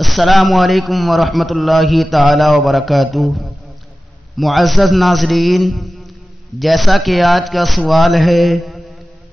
السلام علیکم ورحمۃ اللہ تعالی وبرکاتہ۔ معزز ناظرین، جیسا کہ آج کا سوال ہے،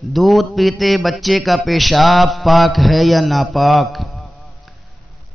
دودھ پیتے بچے کا پیشاب پاک ہے یا ناپاک؟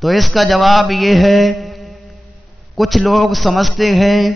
تو اس کا جواب یہ ہے، کچھ لوگ سمجھتے ہیں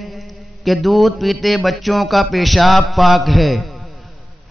کہ دودھ پیتے بچوں کا پیشاب پاک ہے۔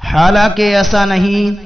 حالانکہ ایسا نہیں،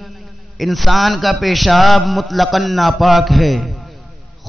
انسان کا پیشاب مطلقاً ناپاک ہے۔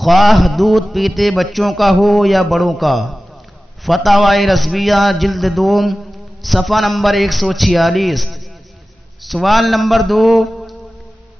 خواہ دودھ پیتے بچوں کا ہو یا بڑوں کا۔ فتح رسبیہ جلد دوم صفحہ نمبر ایک سو چھیالیس۔ سوال نمبر دو،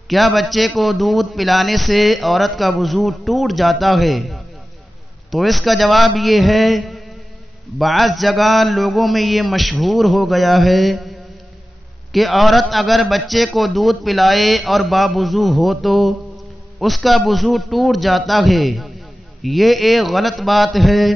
کیا بچے کو دودھ پلانے سے عورت کا وضو ٹوٹ جاتا ہے؟ تو اس کا جواب یہ ہے، بعض جگہ لوگوں میں یہ مشہور ہو گیا ہے کہ عورت اگر بچے کو دودھ پلائے اور بابوضو ہو تو اس کا وضو ٹوٹ جاتا ہے۔ یہ ایک غلط بات ہے۔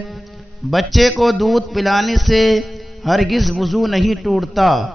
بچے کو دودھ پلانے سے ہرگز وضو نہیں ٹوٹتا۔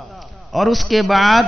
اور اس کے بعد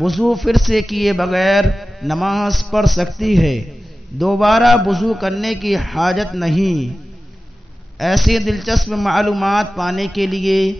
وضو پھر سے کیے بغیر نماز پڑھ سکتی ہے۔ دوبارہ وضو کرنے کی حاجت نہیں۔ ایسی دلچسپ معلومات پانے کے لیے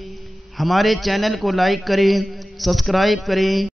ہمارے چینل کو لائک کریں، سبسکرائب کریں۔